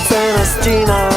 Antenas, Gina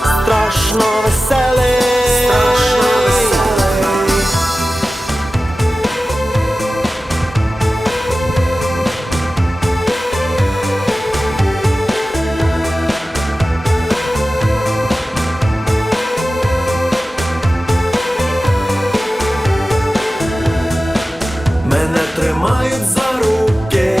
тримають за руки,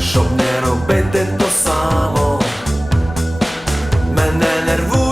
щоб не робити то само, мене нервує.